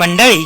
मंडळी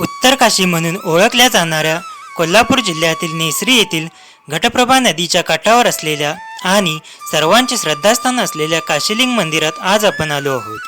उत्तर काशी म्हणून ओळखल्या जाणाऱ्या कोल्हापूर जिल्ह्यातील नेसरी येथील घटप्रभा नदीच्या काठावर असलेल्या आणि सर्वांचे श्रद्धास्थान असलेल्या काशीलिंग मंदिरात आज आपण आलो आहोत.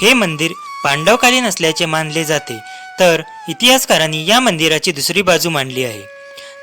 हे मंदिर पांडवकालीन असल्याचे मानले जाते तर इतिहासकारांनी या मंदिराची दुसरी बाजू मांडली आहे.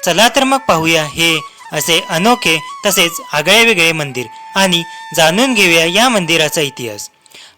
चला तर मग पाहूया हे असे अनोखे तसेच आगळे वेगळे मंदिर आणि जाणून घेऊया या मंदिराचा इतिहास.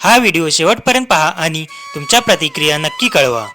हा व्हिडिओ शेवटपर्यंत पहा आणि तुमच्या प्रतिक्रिया नक्की कळवा.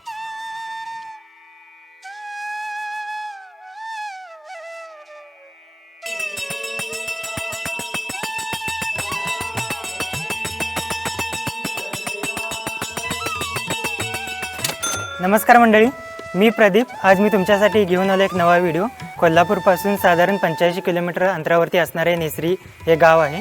नमस्कार मंडळी मी प्रदीप. आज मी तुमच्यासाठी घेऊन आलो एक नवा व्हिडिओ. कोल्हापूरपासून साधारण पंच्याऐंशी किलोमीटर अंतरावरती असणारे नेसरी हे गाव आहे.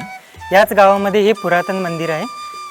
याच गावामध्ये हे पुरातन मंदिर आहे.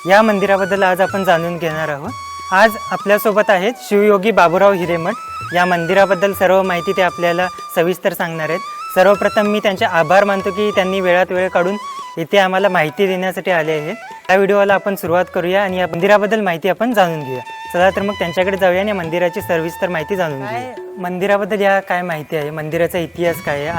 या मंदिराबद्दल आज आपण जाणून घेणार आहोत. आज आपल्यासोबत आहेत शिवयोगी बाबूराव हिरेमठ. या मंदिराबद्दल सर्व माहिती ते आपल्याला सविस्तर सांगणार आहेत. सर्वप्रथम मी त्यांचे आभार मानतो की त्यांनी वेळात वेळ काढून इथे आम्हाला माहिती देण्यासाठी आले आहेत या व्हिडिओला आपण सुरुवात करूया आणि या मंदिराबद्दल माहिती आपण जाणून घेऊया. चला तर मग त्यांच्याकडे जाऊया आणि या मंदिराची सविस्तर माहिती जाणून घेऊया. मंदिराबद्दल या काय माहिती आहे? मंदिराचा इतिहास काय आहे?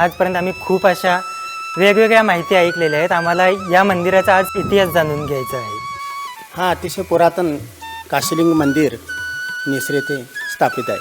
आजपर्यंत आम्ही खूप अशा वेगवेगळ्या माहिती ऐकलेल्या आहेत. आम्हाला या मंदिराचा आज इतिहास जाणून घ्यायचा आहे. हा अतिशय पुरातन काशीलिंग मंदिर नेसरे येथे स्थापित आहे.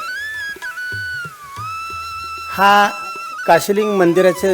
हा काशीलिंग मंदिराची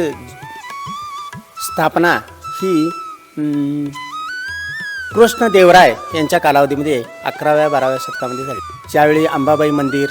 स्थापना ही कृष्णदेवराय यांच्या कालावधीमध्ये अकराव्या बाराव्या शतकामध्ये झाली. ज्यावेळी अंबाबाई मंदिर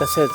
तसंच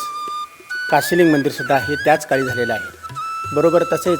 काशीलिंग मंदिरसुद्धा हे त्याच काळी झालेलं आहे. बरोबर तसेच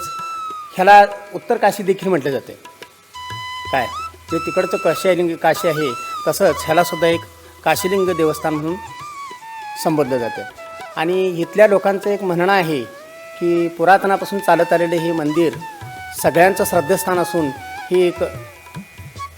ह्याला उत्तर काशी देखील म्हटलं जाते. काय? जे तिकडचं काशीलिंग काशी आहे तसंच ह्यालासुद्धा एक काशीलिंग देवस्थान म्हणून संबोधलं जातं. आणि इथल्या लोकांचं एक म्हणणं आहे की पुरातनापासून चालत आलेले हे मंदिर सगळ्यांचं श्रद्धास्थान असून ही एक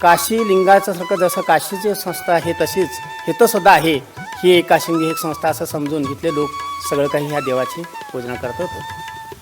काशी सारखं जसं काशीची संस्था आहे तशीच इथंसुद्धा आहे. ही एक काशिंगी एक संस्था असं समजून इथले लोक सगळं काही ह्या देवाची पूजना करत होते.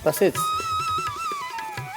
तसेच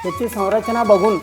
याची संरचना बघून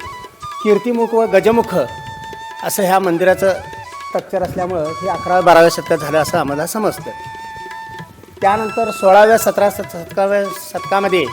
कीर्तिमुख व गजमुख असं ह्या मंदिराचं स्ट्रक्चर असल्यामुळं हे अकराव्या बाराव्या शतकात झालं असं आम्हाला समजतं. त्यानंतर सोळाव्या सतरा सतराव्या शतकामध्ये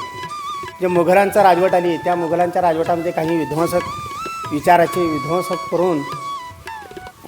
जे मुघलांचा राजवट आली त्या मुघलांच्या राजवटामध्ये काही विध्वंसक विचाराचे विध्वंसक करून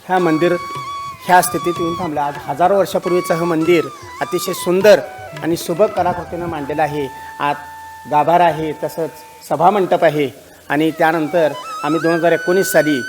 ह्या मंदिर ह्या स्थितीत येऊन थांबलं. आज हजारो वर्षापूर्वीचं हे मंदिर अतिशय सुंदर आणि सुबक कलाकृतीनं मांडलेलं आहे. आत गाभारा आहे तसंच सभामंडप आहे आणि त्यानंतर आम्ही दोन हजार एकोणीस साली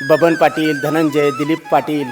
बबन पाटील धनंजय दिलीप पाटील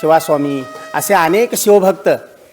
शिवास्वामी असे अनेक शिवभक्त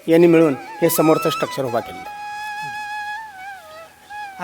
यांनी मिळून हे समोरचं स्ट्रक्चर उभा केलं.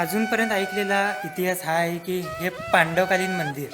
अजूनपर्यंत ऐकलेला इतिहास हा आहे की हे पांडवकालीन मंदिर.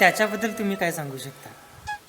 त्याच्याबद्दल तुम्ही काय सांगू शकता?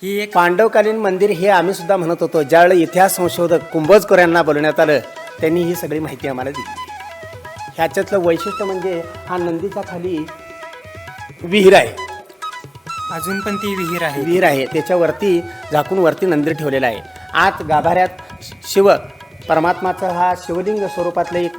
ही एक पांडवकालीन मंदिर हे आम्ही सुद्धा म्हणत होतो ज्यावेळी इतिहास संशोधक कुंभजकर यांना बोलवण्यात आलं त्यांनी ही सगळी माहिती आम्हाला दिली. ह्याच्यातलं वैशिष्ट्य म्हणजे हा नंदीच्या खाली विहीर आहे. अजून पण ती विहीर आहे. विहीर आहे. त्याच्यावरती झाकून वरती नंदी ठेवलेलं आहे. आत गाभाऱ्यात शिव परमात्माचं हा शिवलिंग स्वरूपातलं एक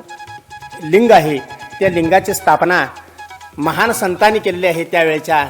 लिंग आहे. त्या लिंगाची स्थापना महान संतांनी केलेली आहे त्यावेळेच्या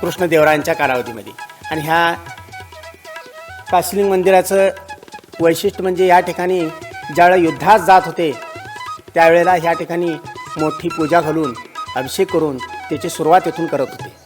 कृष्णदेवरायांच्या कालावधीमध्ये. आणि ह्या काशीलिंग मंदिराचं वैशिष्ट्य म्हणजे या ठिकाणी ज्यावेळेला युद्धात जात होते त्यावेळेला ह्या ठिकाणी मोठी पूजा घालून अभिषेक करून त्याची सुरुवात इथून करत होते.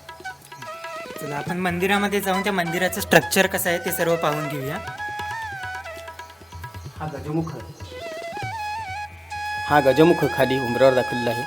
तुला आपण मंदिरामध्ये जाऊन त्या मंदिराचं स्ट्रक्चर कसं आहे ते सर्व पाहून घेऊया. हा गजमुख. हा गजमुख खाली उंबऱ्यावर दाखवलेला आहे.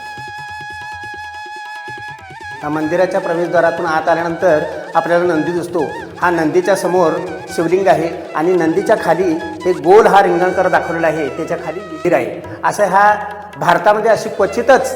हा मंदिराच्या प्रवेशद्वारातून आत आल्यानंतर आपल्याला नंदी दिसतो. हा नंदीच्या समोर शिवलिंग आहे आणि नंदीच्या खाली हे गोल हा रिंगणकर दाखवलेला आहे. त्याच्याखाली विहीर आहे. असं ह्या भारतामध्ये अशी क्वचितच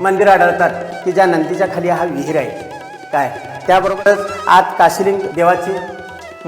मंदिर आढळतात की ज्या नंदीच्या खाली हा विहीर आहे. काय? त्याबरोबरच आत काशीलिंग देवाची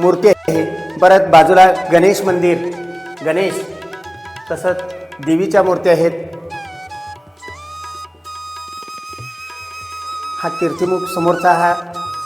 मूर्ती आहे. परत बाजूला गणेश मंदिर. गणेश तसंच देवीच्या मूर्त्या आहेत. हा कीर्तिमुख समोरचा हा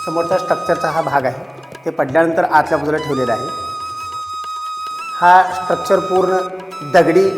समोरचा स्ट्रक्चरचा हा भाग आहे. ते पडल्यानंतर आतल्या बाजूला ठेवलेला आहे. हा स्ट्रक्चर पूर्ण दगडी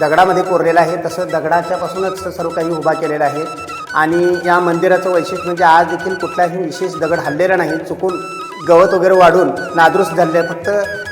दगडामध्ये कोरलेला आहे. तसं दगडाच्यापासूनच सर्व काही उभा केलेला आहे. आणि या मंदिराचं वैशिष्ट्य म्हणजे आज देखील कुठलाही विशेष दगड हल्लेला नाही चुकून गवत वगैरे वाढून नादुरुस्त झालेले आहे. फक्त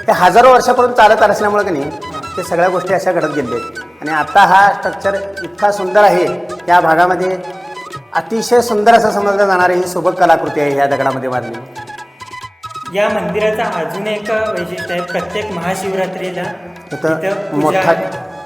ते हजारो वर्षापासून चालत असल्यामुळे की नाही ते सगळ्या गोष्टी अशा घडत गेलेल्या आहेत. आणि आता हा स्ट्रक्चर इतका सुंदर आहे या भागामध्ये अतिशय सुंदर असं समजलं जाणारी ही सुबक कलाकृती आहे या दगडामध्ये बांधली या मंदिराचा अजून एक वैशिष्ट्य आहे प्रत्येक महाशिवरात्रीला मोठा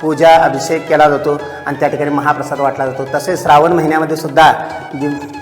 पूजा अभिषेक केला जातो आणि त्या ठिकाणी महाप्रसाद वाटला जातो. तसेच श्रावण महिन्यामध्ये सुद्धा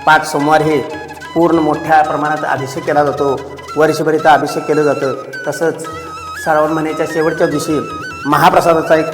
पाच सोमवार हे पूर्ण मोठ्या प्रमाणात अभिषेक केला जातो. वर्षभरीचा अभिषेक केलं जातं. तसंच श्रावण महिन्याच्या शेवटच्या दिवशी महाप्रसादाचा एक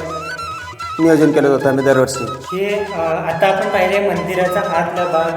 नियोजन केलं जातं आम्ही दरवर्षी. हे आता आपण पाहिले मंदिराचा आतला भाग.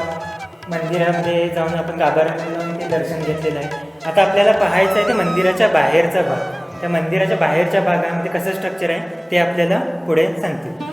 मंदिरामध्ये जाऊन आपण गाभाऱ्यामध्ये जाऊन ते दर्शन घेतलेलं आहे. आता आपल्याला पाहायचं आहे ते मंदिराच्या बाहेरचा भाग. त्या मंदिराच्या बाहेरच्या भागामध्ये कसं स्ट्रक्चर आहे ते आपल्याला पुढे सांगतील.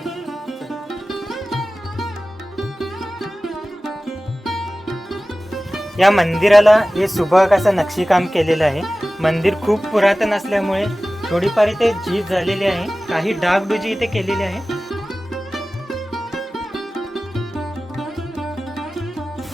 या मंदिराला हे सुबक असं नक्षीकाम केलेलं आहे. मंदिर खूप पुरातन असल्यामुळे थोडीफार इथे झीज झालेली आहे. काही डागडुजी इथे केलेली आहे.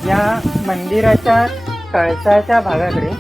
या मंदिराच्या कळसाच्या भागाकडे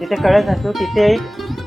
जिथे कळस असतो तिथे एक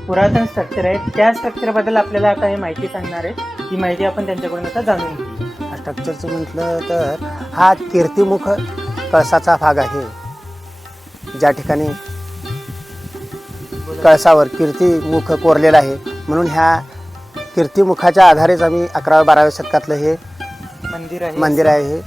पुरातन स्ट्रक्चर आहे. त्या स्ट्रक्चरबद्दल आपल्याला आता हे माहिती सांगणार आहे. ती माहिती आपण त्यांच्याकडून आता जाणून घेऊ. स्ट्रक्चरचं म्हटलं तर हा कीर्तिमुख कळसाचा भाग आहे. ज्या ठिकाणी कळसावर कीर्तिमुख कोरलेलं आहे. म्हणून ह्या कीर्तिमुखाच्या आधारेच आम्ही अकराव्या बाराव्या शतकातलं हे मंदिर आहे. मंदिर आहे हे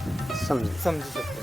समजू. समजू शकतो.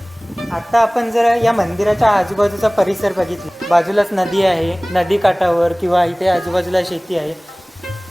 आता आपण जर या मंदिराच्या आजूबाजूचा परिसर बघितला. बाजूलाच नदी आहे नदी काठावर किंवा इथे आजूबाजूला शेती आहे.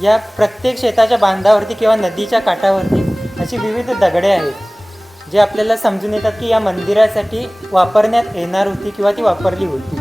या प्रत्येक शेताच्या बांधावरती किंवा नदीच्या काठावरती अशी विविध दगडे आहेत जे आपल्याला समजून येतात की या मंदिरासाठी वापरण्यात येणार होती किंवा ती वापरली होती.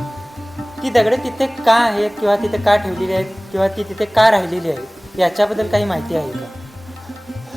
ती दगडे तिथे का आहेत किंवा तिथे का ठेवलेली आहेत किंवा ती तिथे का राहिलेली आहेत याच्याबद्दल काही माहिती आहे का?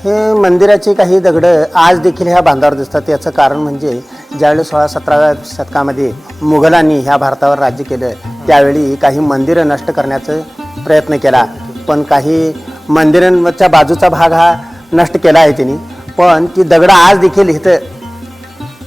हे मंदिराची काही दगडं आज देखील ह्या बांधावर दिसतात. याचं कारण म्हणजे ज्यावेळी सोळा सतराव्या शतकामध्ये मुघलांनी ह्या भारतावर राज्य केलं त्यावेळी काही मंदिरं नष्ट करण्याचा प्रयत्न केला. पण काही मंदिरांच्या बाजूचा भाग हा नष्ट केला आहे त्यांनी. पण ती दगडं आज देखील इथं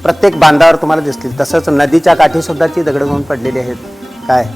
प्रत्येक बांधावर तुम्हाला दिसतील. तसंच नदीच्या काठीसुद्धा ती दगडं घेऊन पडलेली आहेत. काय?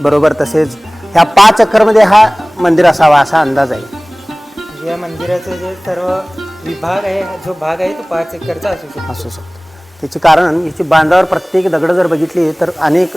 बरोबर तसेच ह्या पाच चक्करमध्ये हा मंदिर असावा असा अंदाज आहे. या मंदिराचं जे सर्व विभाग आहे जो भाग आहे तो पाच एकरचा असू शकतो. असू शकतो. त्याचे कारण याची बांधावर प्रत्येक दगडं जर बघितली तर अनेक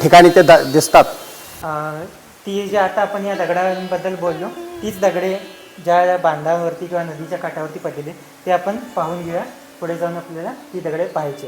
ठिकाणी ते द दिसतात. ती जी आता आपण या दगडांबद्दल बोललो तीच दगडे ज्या बांधावरती किंवा नदीच्या काठावरती पडलेले ते आपण पाहून घेऊया. पुढे जाऊन आपल्याला ती दगडे पाहायची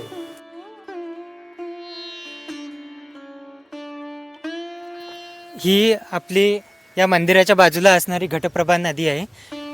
ही आपली या मंदिराच्या बाजूला असणारी घटप्रभा नदी आहे.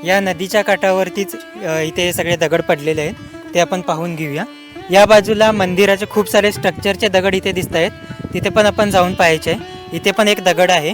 या नदीच्या काठावरतीच इथे सगळे दगड पडलेले आहेत. ते आपण पाहून घेऊया. या बाजूला मंदिराचे खूप सारे स्ट्रक्चरचे दगड इथे दिसत आहेत. तिथे पण आपण जाऊन पाहायचे. आहे इथे पण एक दगड आहे.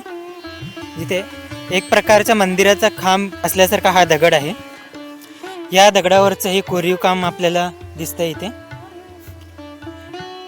जिथे एक प्रकारचा मंदिराचा खांब असल्यासारखा हा दगड आहे. या दगडावरचं हे कोरीव काम आपल्याला दिसतं इथे.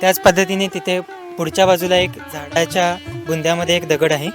त्याच पद्धतीने तिथे पुढच्या बाजूला एक झाडाच्या बुंद्यामध्ये एक दगड आहे.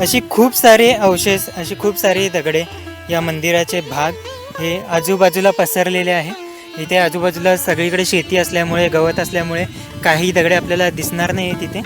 अशी खूप सारे अवशेष अशी खूप सारे दगडे या मंदिराचे भाग हे आजूबाजूला पसरलेले आहे. इथे आजूबाजूला सगळीकडे शेती असल्यामुळे गवत असल्यामुळे काही दगडे आपल्याला दिसणार नाही तिथे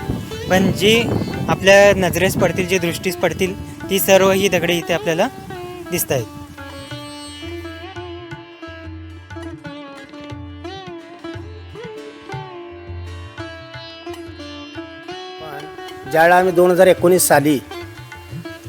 पण जी आपल्या नजरेस पडतील जी दृष्टीस पडतील ती सर्व ही दगडे इथे आपल्याला दिसत आहेत ज्यावेळेला आम्ही दोन हजार एकोणीस साली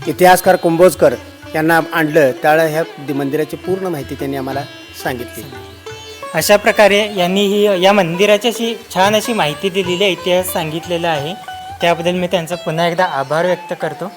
इतिहासकार कुंभोजकर यांना आणलं त्यावेळेला ह्या मंदिराची पूर्ण माहिती त्यांनी आम्हाला सांगितली. अशा प्रकारे यांनी ही या मंदिराच्याशी अशी छान अशी माहिती दिलेली आहे इतिहास सांगितलेला आहे. त्याबद्दल मी त्यांचा पुन्हा एकदा आभार व्यक्त करतो.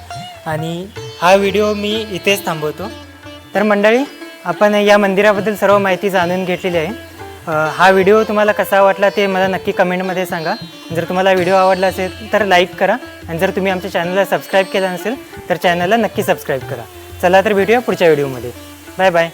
आणि हा व्हिडिओ मी इथेच थांबवतो. तर मंडळी आपण या मंदिराबद्दल सर्व माहिती जाणून घेतलेली आहे. हा व्हिडिओ तुम्हाला कसा वाटला ते मला नक्की कमेंटमध्ये सांगा. जर तुम्हाला व्हिडिओ आवडला असेल तर लाईक करा. आणि जर तुम्ही आमच्या चॅनलला सबस्क्राईब केलं नसेल तर चॅनलला नक्की सबस्क्राईब करा. चला तर भेटूया पुढच्या व्हिडिओमध्ये. Bye bye.